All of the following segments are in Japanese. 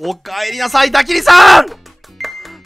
おかえりなさいダキリさん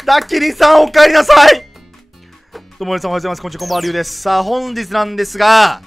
ダキリさんおかえりなさいどうも皆さんおはようございますこんにちはこんばんはりゅうですさあ本日なんですが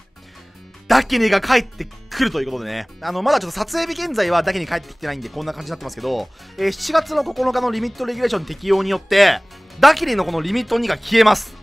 ダキニが帰ってくるということでね、あの、まだちょっと撮影日現在はダキニ帰ってきてないんで、こんな感じになってますけど、えー、7月の9日のリミットレギュレーション適用によって、ダキニのこのリミット2が消えます。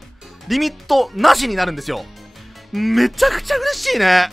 リミットなしになるんですよ。めちゃくちゃ嬉しいね。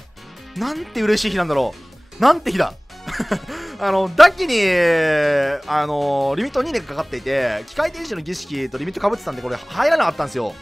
なんて嬉しい日なんだろう。なんて日だ。あの、ダッキに、あのリミット2年かかっていて、機械停止の儀式とリミットかぶってたんで、これ入らなかったんですよ。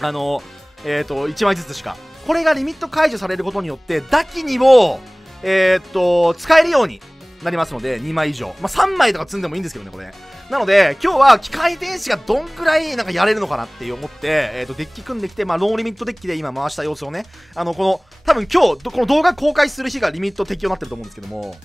あのえっ、ー、と、1枚ずつしか。これがリミット解除されることによって、ダキにも、えっ、と、使えるようになりますので、2枚以上。まあ、3枚とか積んでもいいんですけどね、これ。なので、今日は機械電子がどんくらいなんかやれるのかなって思って、えっ、と、デッキ組んできて、まあ、ローリミットデッキで今回した様子をね、あの、この、多分今日、この動画公開する日がリミット適用になってると思うんですけども、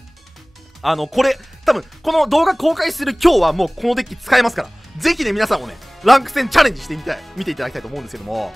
あの、これ、多分、この動画公開する今日はもうこのデッキ使えますから、ぜひね、皆さんもね、ランク戦チャレンジしてみたい、見ていただきたいと思うんですけども、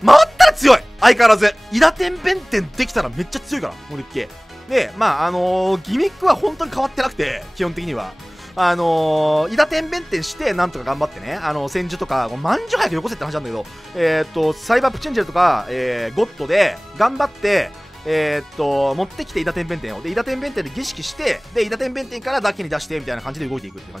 回ったら強い相変わらず。イダテンペンテンできたらめっちゃ強いから、このデッキ。で、まあ、あのー、ギミックは本当に変わってなくて、基本的には。あのー、イダテンペンテンして、なんとか頑張ってね、あのー、戦時とか、まんじゅう早くよこせって話なんだけど、えー、っと、サイバープチェンジェルとか、えー、ゴッドで、頑張って、えー、っと、持ってきてイダテンペンテンを。で、イダテンペンテンで儀式して、で、イダテンペンテンからだけに出して、みたいな感じで動いていくって感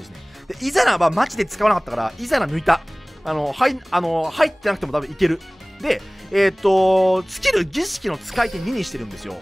じですね。で、イザナはマジで使わなかったから、イザナ抜いた。あの、はい、あの、入ってなくても多分いける。で、えっ、と、スキル儀式の使い手2にしてるんですよ。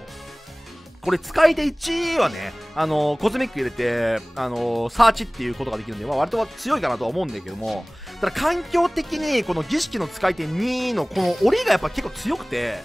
これ使い手1はね、あのコズミック入れて、あのサーチっていうことができるんで、まあ、割と強いかなとは思うんだけども、ただ環境的にこの儀式の使い手2のこの檻がやっぱ結構強くて、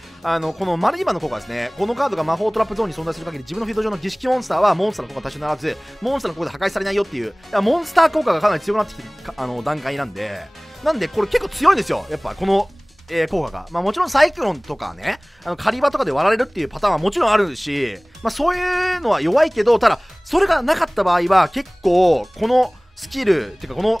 あのこのマルリバの効果ですね、このカードが魔法トラップゾーンに存在する限り自分のフィード上の儀式モンスターはモンスターの効果が多少ならず、モンスターの効果で破壊されないよっていう、モンスター効果がかなり強くなってきてるあの段階なんで、なんで。これ結構強いんですよ、やっぱこのえー、効果が。まあもちろんサイクロンとかね、あの、カリバとかで割られるっていうパターンはもちろんあるし、まあそういうのは弱いけど、ただ、それがなかった場合は結構、このスキル、っていうかこの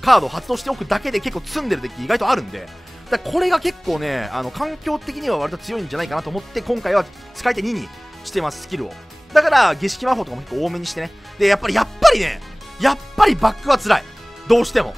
カードを発動しておくだけで結構積んでるデッキ意外とあるんで、だこれが結構ね、あの、環境的には割と強いんじゃないかなと思って、今回は使い手2にしてます、スキルを。だから、儀式魔法とかも結構多めにしてね。で、やっぱり、やっぱりね、やっぱりバックは辛い。どうしても。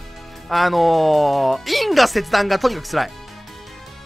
あのー、因果切断がとにかく辛い。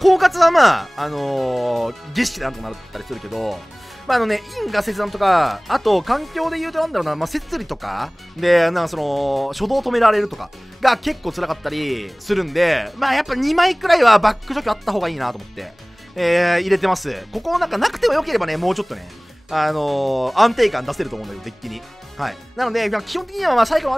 狡猾はまあ、あのー、儀式でなんとかなったりするけど、まあ、あのね、因果切断とか、あと、環境で言うとなんだろうな、まあ、設理とか、で、なんかその、初動止められるとか、が結構辛かったりするんで、まあ、やっぱ2枚くらいはバック除去あった方がいいなと思って、えー、入れてます。ここなんかなくてもよければね、もうちょっとね、あのー、安定感出せると思うんだけど、デッ基に。はい。なので、基本的にはまあ、最後はあ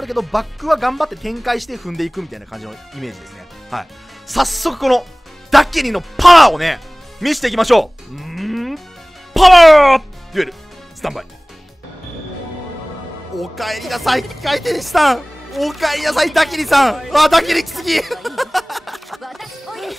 るけど、バックは頑張って展開して踏んでいくみたいな感じのイメージですね。はい。早速この、ダッキリのパワーをね、見せていきましょう。うん、パワーデュエル、スタンバイ。おかえりなさい、機械天使さん。おかえりなさい、ダキリさん。あ、ダキリ来すぎ。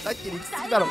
ダキリ来すぎだろ。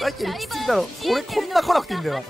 ダキリ来すぎだろ。俺こんな来なくていいんだよな。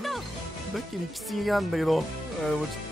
ダキリ来すぎなんだけど、もうち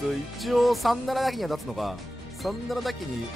ょっと一応37ダキには立つのか。37ダキに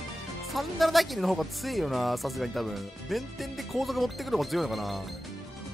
37ダキリの方が強いよな、さすがに多分。弁天で後続持ってくる方が強いのかな。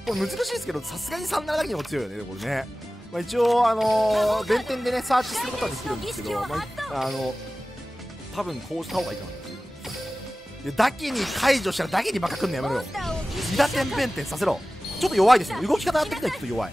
これ難しいですけど、さすがに37ダキリの方が強いよね、これね。まあ、一応、あのー、弁天でね、サーチすることはできるんですけど、まあ、あの、多分こうした方がいいかなっていうでダキに解除したらダキにばっかくんのやめろよ。2打点弁天させろ。ちょっと弱いですね。動き方やってきたらちょっと弱い。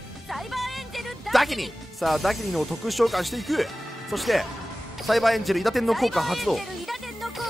ダキニさあ、ダキニの特殊召喚していく。そして、サイバーエンジェル、イダテンの効果発動。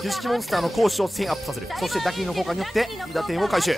儀式モンスターの攻守を1000アップさせるそしてダキンの効果によって2打点を回収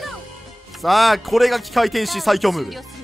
さあこれが機械天使最強ムーブ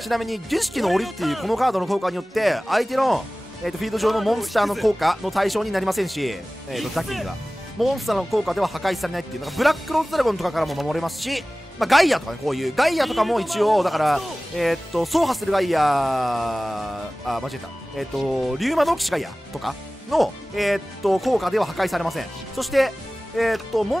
ちなみに儀式の檻っていうこのカードの効果によって相手の、えーと、フィード上のモンスターの効果の対象になりませんし、えーと、ダキンが。モンスターの効果では破壊されないっていうのがブラックローズドラゴンとかからも守れますし、まあ、ガイアとかねこういう。ガイアとかも一応だからえー、っと走破するガイアあ間違えた。えー、っとリューマの騎士ガイアとかの、えー、っと効果では破壊されません。そして、えー、っとモ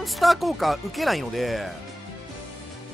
ンスター効果受けないので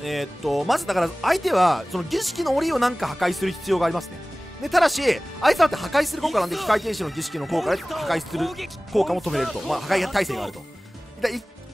えー、っとまずだから相手はその儀式の檻をなんか破壊する必要がありますね。でただしあいつらって破壊する効果なんで機械天使の儀式の効果で破壊する効果も止めれると、まあ、破壊耐性があると。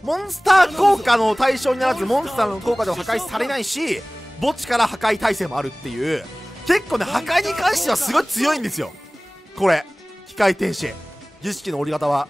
モンスター効果の対象にならずモンスターの効果では破壊されないし墓地から破壊耐性もあるっていう。結構ね破壊に関してはすごい強いんですよ。これ。機械天使儀式の折り方は。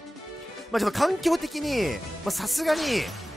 まあちょっと環境的にさすがに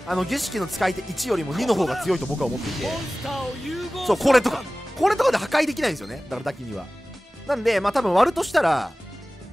あの儀式の使い手1よりも2の方が強いと僕は思っていて。そうこれとか。これとかで破壊できないんですよねだからダキには。なんでまあ多分割るとしたら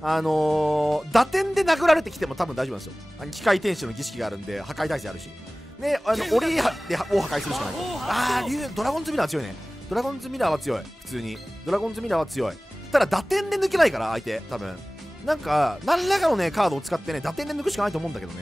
あのー、打点で殴られてきても多分大丈夫なんですよ。あの機械天使の儀式があるんで破壊耐性あるし。であのオリーでを破壊するしかない。ああ竜ドラゴンズミラーは強いね。ドラゴンズミラーは強い普通に。ドラゴンズミラーは強い。ただ打点で抜けないから相手多分。なんか何らかのねカードを使ってね打点で抜くしかないと思うんだけどね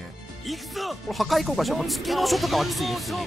これ破壊効果しよう月の書とかはきついですよ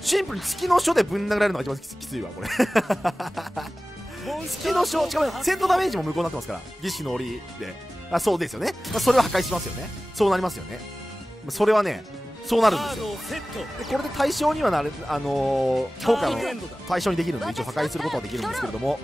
シンプルに月の書でぶん殴られるのが一番きついわこれ。月の書しかも戦闘ダメージも無効になってますから儀式の檻で。あそうですよね、まあ、それは破壊しますよね。そうなりますよね。それはねそうなるんですよ。でこれで対象にはなるあのー、効果の対象にできるんで一応破壊することはできるんですけれども。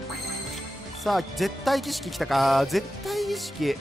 さあ絶対儀式きたか。絶対儀式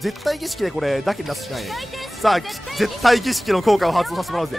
絶対儀式でこれだけ出すしかないね。さあ絶対儀式。の効果を発動させてもらうぜ。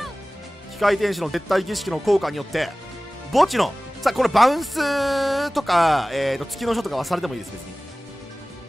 機械天使の絶対儀式の効果によって墓地のさあこれバウンスとか、えーと、月の書とかはされてもいいです別に。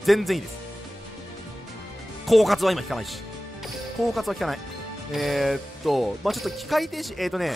全然いいです。狡猾は今効かないし。狡猾は効かない。えー、っとまあちょっと機械停止えー、っとね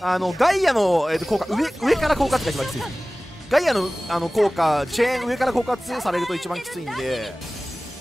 あのガイアの、えー、っと効果上上から効果ってが一番きついガイアのあの効果チェーン上から効果されると一番きついんで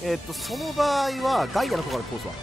えー、っとその場合はガイアの効果で通すわ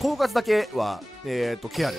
狡猾だけはえー、っとケアル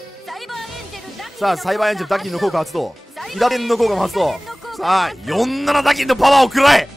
さあサイバーエンジェルダキンの効果発動イダデンの効果も発動さあ47ダキンのパワーをくらえ。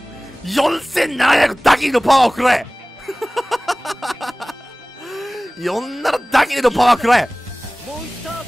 4700ダキンのパワーをくらえ。47ダキンのパワーくらえ。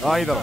ああいいだろ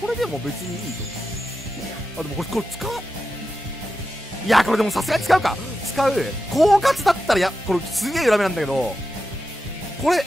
これでも別にいいぞあでもこれこれ使ういやこれでもさすがに使うか。使う。狡猾だったらやこれすげえ裏目なんだけど。これ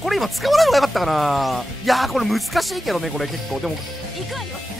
これ今使わない方がよかったかな。いやこれ難しいけどねこれ結構。でもい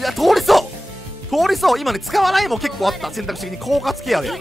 や通りそう。通りそう。今ね使わないも結構あった。選択肢的に狡猾ケアで。危ね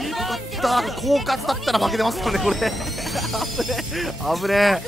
え。よかった狡猾だったら負けてますからねこれ。危ねえ。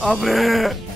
危ねえ。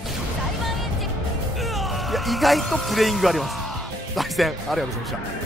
いや意外とプレイングあります。対戦。ありがとうございました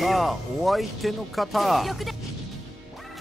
さあお相手の方。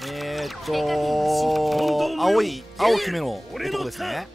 えー、っと青い青姫の男ですね。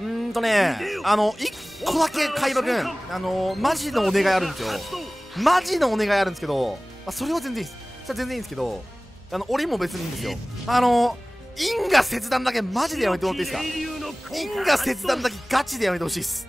うんとねあの1個だけ海馬くんあのマジのお願いあるんですよ。マジのお願いあるんですけど、まあ、それは全然いいです。それは全然いいんですけどあの俺も別にいいんですよ。あの因果切断だけマジでやめてもらっていいですか？因果切断だけガチでやめてほしいっす。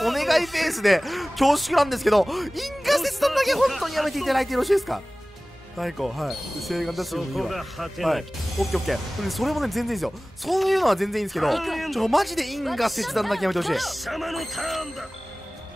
お願いペースで恐縮なんですけど因果切断だけ本当にやめていただいてよろしいですか？太鼓はい。請願出すよいい。わはい。オッケーオッケー。それもね全然いいですよ。そういうのは全然いいんですけどちょマジで因果切断だけやめてほしい。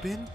弁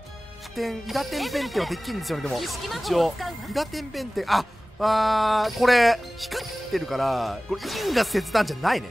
天伊賀天弁天はできるんですよねでも。一応。伊賀天弁天ああーこれ光ってるからこれ因果切断じゃないね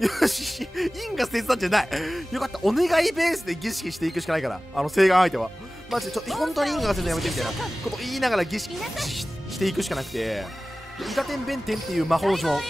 よし因果切断じゃない。よかったお願いベースで儀式していくしかないから。あの請願相手は。マジでちょっと本当に因果切断やめてみたいな。こと言いながら儀式していくしかなくて。イカ天弁天っていう魔法の呪文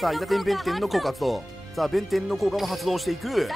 さあイカ天弁天の効果発動。さあ弁天の効果も発動していく。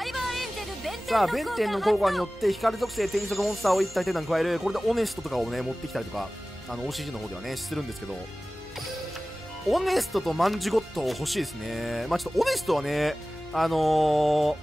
さあ弁天の効果によって光属性転速モンスターを1体手段加える。これでオネストとかをね持ってきたりとかあの OCG の方ではねするんですけど。オネストとマンジゴット欲しいですね。まあちょっとオネストはねあの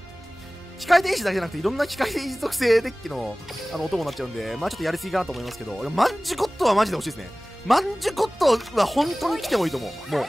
ー、機械電子だけじゃなくていろんな機械電子属性デッキのあの音になっちゃうんでまあちょっとやりすぎかなと思いますけどマンジゴットはマジで欲しいですね。マンジュコットは本当に来てもいいと思う。も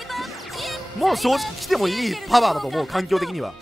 うもう正直来てもいいパワーだと思う環境的には。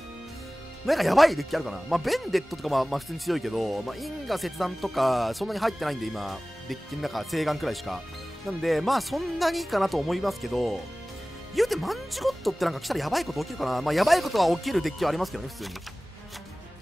なんかやばいデッキあるかな。まあベンデットとかまあ、まあ、普通に強いけど、まあ、因果切断とかそんなに入ってないんで今デッキの中請願くらいしか。なんでまあそんなにいいかなと思いますけど言うてマンジュコットってなんか来たらやばいこと起きるかな。まあやばいことは起きるデッキはありますけどね普通に。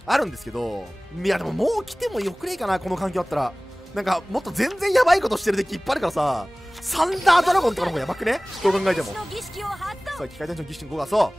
あるんですけどいやでももう来てもよくねえかなこの環境あったら。なんかもっと全然やばいことしてるデッキいっぱいあるからさ。サンダードラゴンとかの方がやばくね？どう考えても。さあ機械天使の儀式の5がそ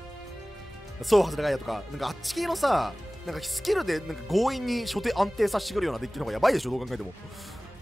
う。そうハズレガイアとか。なんかあっち系のさなんかスキルでなんか強引に所定安定させてくるようなデッキの方がやばいでしょどう考えても。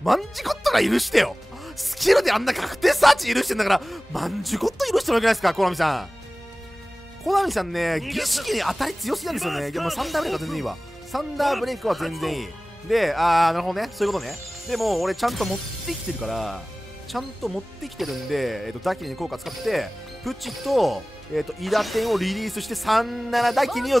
マンジコットが許してよ。スキルであんな確定サーチ許してんだからマンジコット許してるわけないですかコナミさん。コナミさんね儀式に当たり強すぎなんですよね。でもサンダーブレイクは全然いいわ。サンダーブレイクは全然いい。であーなるほどね。そういうことね。でも俺ちゃんと持ってきてるからちゃんと持ってきてるんで、えー、とダキニの効果使ってプチと,、えー、とイダテンをリリースして37ダキニを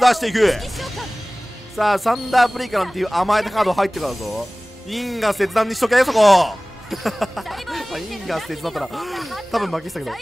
出していく。さあサンダーブレイカーなんていう甘えたカード入ってからぞ因果切断にしとけそこ。因果切断だったら多分負けしたけど。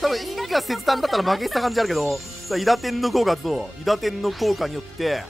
多分因果切断だったら負けした感じあるけどさあイダテンの効果とイダテンの効果によって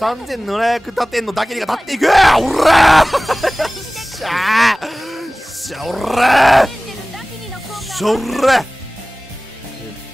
3700打点のだけにが立っていく。おらしゃーしゃおらしょらえっ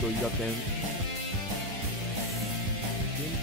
とイダテン。減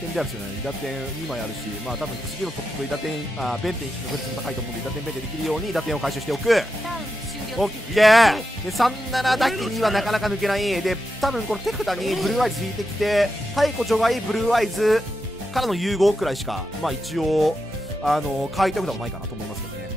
点であるしね。イダテン2枚あるしまあ多分次のトップイダテンあ弁天確率も高いと思うんでイダテン弁天できるようにイダテンを回収しておく。オッケー。で37だけにはなかなか抜けない。で多分この手札にブルーアイズ引いてきて太鼓除外ブルーアイズからの融合くらいしかまあ一応あの書いておくこともないかなと思いますけどね、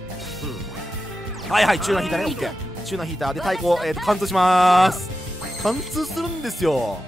うん、はいはいチューナー引いたね。オッケー。チューナー引いたで太鼓、えーと、貫通します。貫通するんですよ。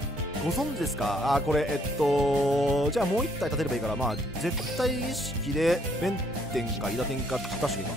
ご存知ですか？あこれえっとじゃあもう1体立てればいいからまあ絶対意識で弁天か伊田天か出しておけば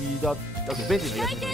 伊田弁天か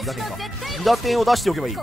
伊田天か伊田天を出しておけばいい。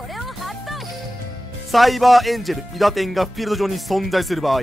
サイバーエンジェル伊田天がフィールド上に存在する場合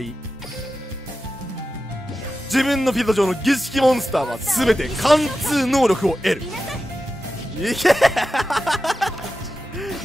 自分のフィールド上の儀式モンスターは全て貫通能力を得る。いけ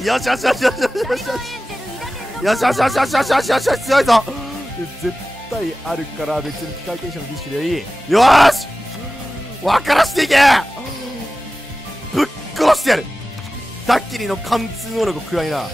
よしよしよしよしよしよしよしよしよしよしよしよしよし強いぞ絶対あるから別に機械検証の儀式でいいよし分からしていけぶっ殺してやるダッキリの貫通能力を食いな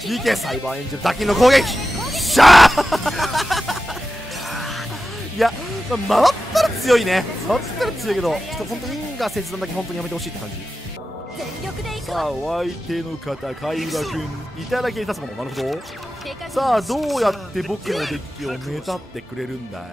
PK サイバーエンジェルダッキリの攻撃しゃあいや、ま、回ったら強いね回ったら強いけどちょっと本当因果切断だけ本当にやめてほしいって感じさあお相手の方海馬くんいただきに立つものなるほど。さあどうやって僕のデッキを目立ってくれるんだい？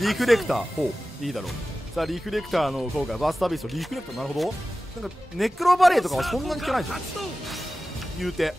リフレクター。ほう。いいだろう。さあリフレクターの効果バースタービーストリフレクターなるほど。なんかネクロバレーとかはそんなに効かないじゃん。言うて。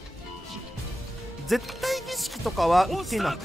絶対儀式とかは打てなく。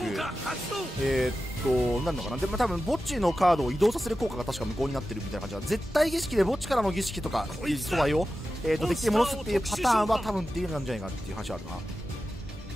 えー、っとなんのかな？でも多分墓地のカードを移動させる効果が確か無効になってるみたいな感じは絶対儀式で墓地からの儀式とか素材を、えー、っと敵に戻すっていうパターンは多分できるんじゃないかっていう話はあるな。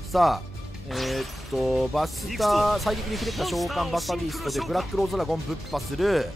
さあえー、っとバスター最激にフレクタ召喚バスタービーストでブラックローズドラゴンぶっ破する。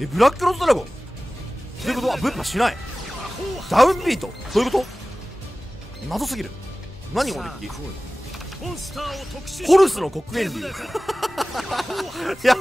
えブラックローズドラゴン？どういうこと？あぶっ破しない？ダウンビート？どういうこと？謎すぎる。何このデッキ？ホルスの黒煙竜 や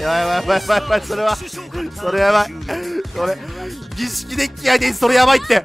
やばいやばいやばいやばいそれは。それやばい。それ儀式デッキ相手にそれやばいって。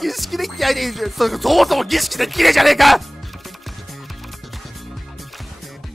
儀式デッキ相手にそそもそも儀式できねえじゃねえか。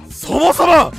そもそも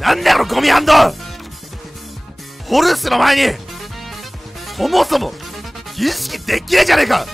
なんだよゴミハンド。ホルスの前にそもそも儀式できねえじゃねえか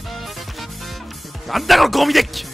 なんだこのゴミデッキ。